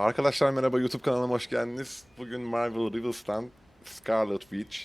Arkadaşlar merhaba YouTube kanalıma hoş geldiniz. Bugün Marvel Rivals'tan Scarlet Witch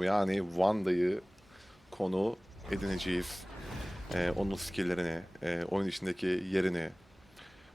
yani Wanda'yı konu edineceğiz. Ee, onun skilllerini, e, oyun içindeki yerini,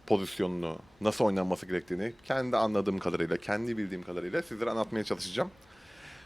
pozisyonunu, nasıl oynanması gerektiğini kendi anladığım kadarıyla, kendi bildiğim kadarıyla sizlere anlatmaya çalışacağım.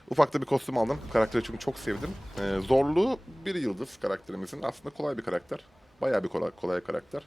Ufak da bir kostüm aldım. Karakteri çünkü çok sevdim. Ee, zorluğu bir yıldız karakterimizin. Aslında kolay bir karakter. Bayağı bir kolay, kolay karakter.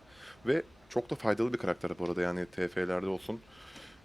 Ve çok da faydalı bir karakter bu arada. Yani TF'lerde olsun.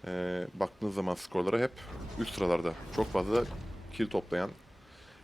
Ee, baktığınız zaman skorlara hep üst sıralarda. Çok fazla kill toplayan,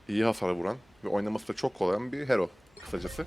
iyi hasar vuran ve oynaması da çok kolay bir hero kısacası.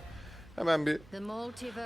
Hemen bir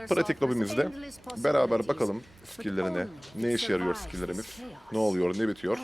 Pratik lobimizde beraber bakalım skilllerine, ne işe yarıyor skilllerimiz, ne oluyor, ne bitiyor.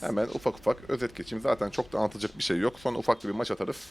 Hemen ufak ufak özet geçeyim. Zaten çok da anlatacak bir şey yok. Sonra ufak bir maç atarız.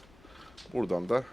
Buradan da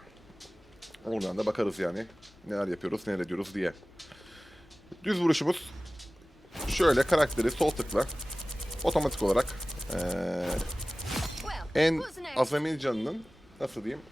oradan da bakarız yani neler yapıyoruz, neler ediyoruz diye. Düz vuruşumuz şöyle karakteri sol tıkla otomatik olarak eee, en azami canının nasıl diyeyim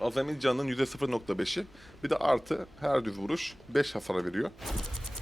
azami canının %0.5'i bir de artı her düz vuruş 5 hasar veriyor.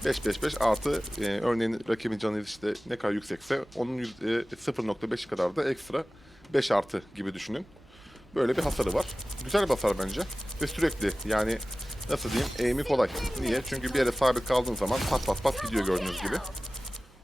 5 5 5 artı e, örneğin rakibin canı işte ne kadar yüksekse onun yüzde 0.5 kadar da ekstra 5 artı gibi düşünün. Böyle bir hasarı var. Güzel bir hasar bence. Ve sürekli yani nasıl diyeyim eğimi kolay. Niye? Çünkü bir yere sabit kaldığın zaman pat pat pat gidiyor gördüğünüz gibi.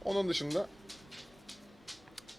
Onun dışında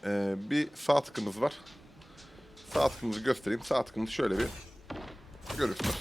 e, bir sağ tıkımız var. Sağ tıkımızı göstereyim. Sağ tıkımız şöyle bir görürsünüz.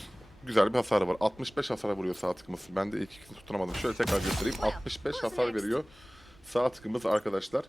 Güzel bir hasarı var. 65 hasar vuruyor sağ tıkımız. Ben de ilk ikisini tutturamadım. Şöyle tekrar göstereyim. 65 hasar veriyor sağ tıkımız arkadaşlar.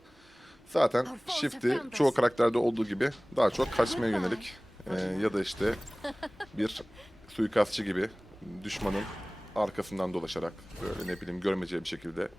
Zaten shift'i çoğu karakterde olduğu gibi daha çok kaçmaya yönelik e, ya da işte bir suikastçı gibi düşmanın arkasından dolaşarak böyle ne bileyim görmeyeceği bir şekilde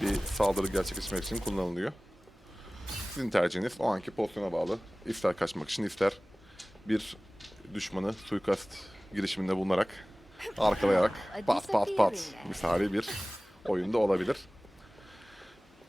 bir saldırı gerçekleştirmek için kullanılıyor. Sizin tercihiniz o anki pozisyona bağlı. İster kaçmak için ister bir düşmanı suikast girişiminde bulunarak arkalayarak pat pat pat misali bir oyunda olabilir.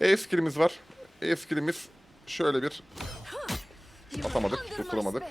E skillimiz var. E skillimiz şöyle bir atamadık, tutturamadık.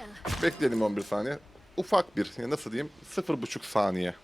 Bekleyelim 11 saniye. Ufak bir, nasıl diyeyim, 0.5 saniye.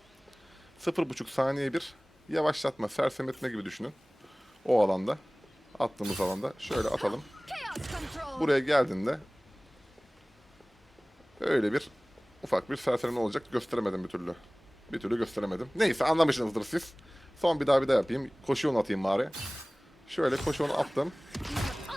0.5 saniye bir yavaşlatma, sersemetme gibi düşünün. O alanda, attığımız alanda şöyle atalım. Buraya geldiğinde öyle bir ufak bir sersereme olacak. Gösteremedim bir türlü. Bir türlü gösteremedim. Neyse anlamışsınızdır siz. Son bir daha bir daha yapayım. Koşu yolu atayım bari. Şöyle koşu yolu attım.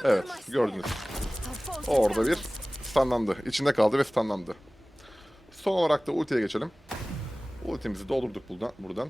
Evet gördünüz. Orada bir stunlandı. İçinde kaldı ve stunlandı. Son olarak da ultiye geçelim. Ultimizi doldurduk buradan. buradan.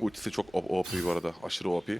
Ultisi çok OP bu arada. Aşırı OP.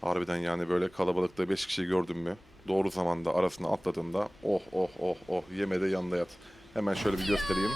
Harbiden yani böyle kalabalıkta 5 kişi gördüm mü? Doğru zamanda arasına atladığında oh oh oh oh yemede yanında yat. Hemen şöyle bir göstereyim.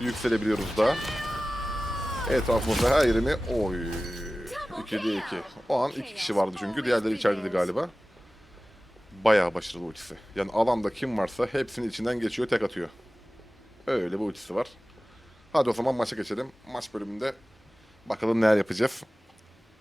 Yükselebiliyoruz da. Etrafımızda her yerini oy. 2'de 2. O an 2 kişi vardı çünkü. Diğerleri içerideydi galiba. Bayağı başarılı ultisi. Yani alanda kim varsa hepsinin içinden geçiyor, tek atıyor. Öyle bir ultisi var. Hadi o zaman maça geçelim. Maç bölümünde bakalım neler yapacağız.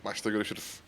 Maçta görüşürüz.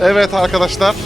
Evet arkadaşlar.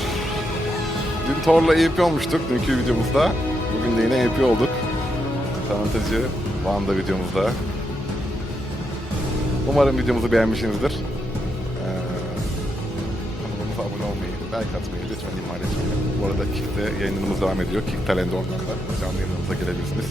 Dün Thor'la EP olmuştuk dünkü videomuzda. Bugün de yine EP olduk. Tanıtıcı Van'da videomuzda. Umarım videomuzu beğenmişsinizdir. Ee, kanalımıza abone olmayı, like atmayı lütfen ihmal etmeyin. Bu arada Kick'te yayınlarımız devam ediyor. Kick Talent Orman'da canlı yayınlarımıza gelebilirsiniz.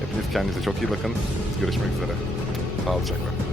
Hepiniz kendinize çok iyi bakın. Görüşmek üzere. Sağlıcakla.